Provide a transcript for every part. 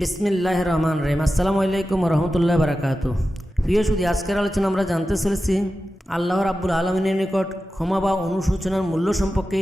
বিসমিল্লাহ রহমান রহিম। আসসালামু আলাইকুম রহমতুল্লাহ বারাকাতু প্রিয় সুদী আজকের আলোচনা আমরা জানতে চলেছি আল্লাহ রাব্বুল আলমিনের নিকট ক্ষমা বা অনুশোচনার মূল্য সম্পর্কে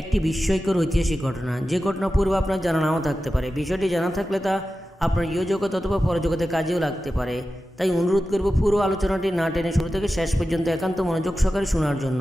একটি বিস্ময়কর ঐতিহাসিক ঘটনা। যে ঘটনা পূর্বে আপনার জানা নাও থাকতে পারে। বিষয়টি জানা থাকলে তা আপনার জগৎ অথবা পরজগতে কাজেও লাগতে পারে। তাই অনুরোধ করব পুরো আলোচনাটি না টেনে শুরু থেকে শেষ পর্যন্ত একান্ত মনোযোগ সহকারে শোনার জন্য।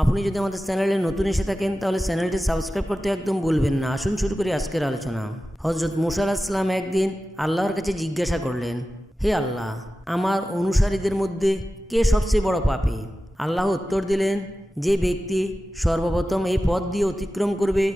আপনি যদি আমাদের চ্যানেলে নতুন এসে থাকেন, তাহলে চ্যানেলটি সাবস্ক্রাইব করতে একদম ভুলবেন না। আসুন শুরু করি আজকের আলোচনা। হজরত মুসা আসলাম একদিন আল্লাহর কাছে জিজ্ঞাসা করলেন, হে আল্লাহ, আমার অনুসারীদের মধ্যে কে সবচেয়ে বড় পাপী? আল্লাহ উত্তর দিলেন, যে ব্যক্তি সর্বপ্রথম এই পথ দিয়ে অতিক্রম করবে,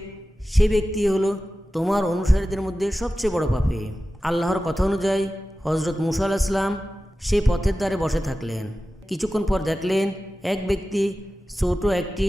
সে ব্যক্তি হলো তোমার অনুসারীদের মধ্যে সবচেয়ে বড় পাপী। আল্লাহর কথা অনুযায়ী হজরত মুসা আলাহিসাম সে পথের দ্বারে বসে থাকলেন। কিছুক্ষণ পর দেখলেন, এক ব্যক্তি ছোট একটি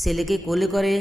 ছেলেকে কোলে করে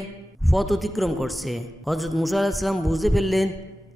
পথ অতিক্রম করছে। হজরত মুসা আলাহিসাম বুঝতে ফেললেন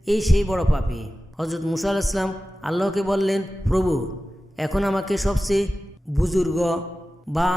এই সেই বড় পাপী। হজরত মুসা আলাহিসাম আল্লাহকে বললেন, প্রভু, এখন আমাকে সবচেয়ে বুজুর্গ বা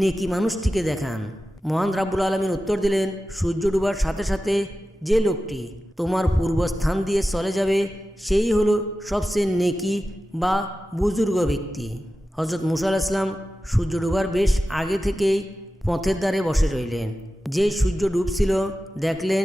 নেকি মানুষটিকে দেখান। মহান রাব্বুল আলমিন উত্তর দিলেন, সূর্য ডুবার সাথে সাথে যে লোকটি তোমার পূর্বস্থান দিয়ে চলে যাবে, সেই হলো সবচেয়ে নেকি বা বুজুর্গ ব্যক্তি। হজরত মুসা আলাহিসাম সূর্য ডুবার বেশ আগে থেকেই পথের দ্বারে বসে রইলেন। যেই সূর্য ডুবছিল, দেখলেন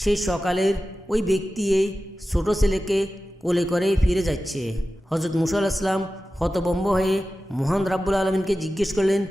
সেই সকালের ওই ব্যক্তি এই ছোট ছেলেকে কোলে করে ফিরে যাচ্ছে। হজরত মুসা আলাহিসাম হতবম্ব হয়ে মহান রাব্বুল আলমিনকে জিজ্ঞেস করলেন,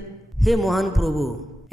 হে মহান প্রভু,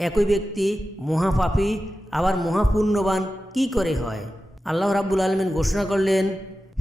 একই ব্যক্তি মহাপাপী, আবার মহাপুণ্যবান কি করে হয়? আল্লাহ রাব্বুল আলমিন ঘোষণা করলেন,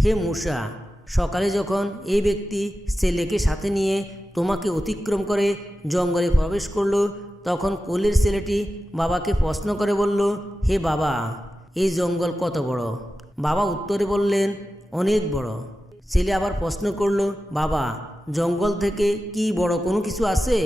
হে মূষা সকালে যখন এই ব্যক্তি ছেলেকে সাথে নিয়ে তোমাকে অতিক্রম করে জঙ্গলে প্রবেশ করল। তখন কোলের ছেলেটি বাবাকে প্রশ্ন করে বলল, হে বাবা, এই জঙ্গল কত বড়? বাবা উত্তরে বললেন, অনেক বড়। ছেলে আবার প্রশ্ন করল, বাবা, জঙ্গল থেকে কি বড় কোনো কিছু আছে?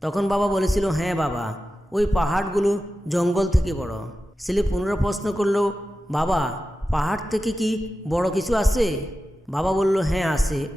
তখন বাবা বলেছিল হ্যাঁ বাবা, ওই পাহাড়গুলো জঙ্গল থেকে বড়। ছেলে পুনরায় প্রশ্ন করল, বাবা, পাহাড় থেকে কি বড় কিছু আছে? বাবা বলল হ্যাঁ আছে।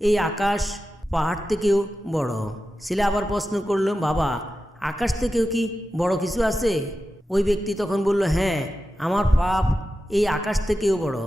এই আকাশ পাহাড় থেকেও বড়। ছেলে আবার প্রশ্ন করল, বাবা, আকাশ থেকেও কি বড় কিছু আছে? ওই ব্যক্তি তখন বলল হ্যাঁ আমার পাপ এই আকাশ থেকেও বড়।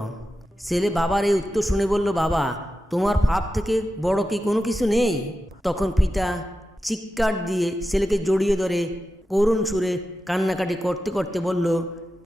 ছেলে বাবার এই উত্তর শুনে বলল, বাবা, তোমার পাপ থেকে বড় কি কোনো কিছু নেই? তখন পিতা চিৎকার দিয়ে ছেলেকে জড়িয়ে ধরে করুণ সুরে কান্নাকাটি করতে করতে বলল,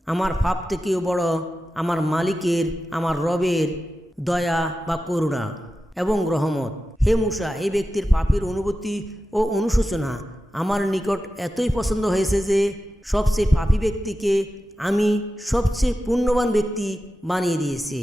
আমার পাপ থেকেও বড়, আমার মালিকের, আমার রবের দয়া বা করুণা এবং রহমত। হে মূষা এই ব্যক্তির পাপের অনুভূতি ও অনুশোচনা আমার নিকট এতই পছন্দ হয়েছে যে সবচেয়ে পাপী ব্যক্তিকে আমি সবচেয়ে পুণ্যবান ব্যক্তি বানিয়ে দিয়েছি।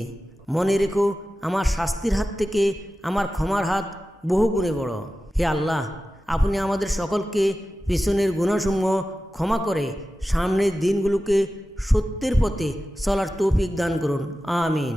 মনে রেখো, আমার শাস্তির হাত থেকে আমার ক্ষমার হাত বহু গুণে বড়। হে আল্লাহ, আপনি আমাদের সকলকে পেছনের গুণাসমূহ ক্ষমা করে সামনের দিনগুলোকে সত্যের পথে চলার তৌফিক দান করুন। আমিন।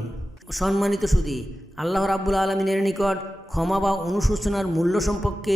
সম্মানিত সুদী, আল্লাহ রাব্বুল আলমিনের নিকট ক্ষমা বা অনুশোচনার মূল্য সম্পর্কে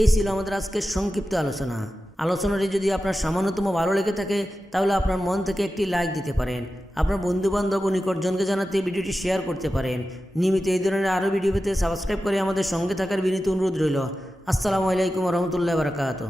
এই ছিল আমাদের আজকের সংক্ষিপ্ত আলোচনা। আলোচনাটি যদি আপনার সামান্যতম ভালো লেগে থাকে, তাহলে আপনার মন থেকে একটি লাইক দিতে পারেন। আপনার বন্ধুবান্ধব ও নিকটজনকে জানাতে ভিডিওটি শেয়ার করতে পারেন। নিয়মিত এই ধরনের আরও ভিডিও পেতে সাবস্ক্রাইব করে আমাদের সঙ্গে থাকার বিনীত অনুরোধ রইল। আসসালামু আলাইকুম রহমতুল্লাহ বারকাত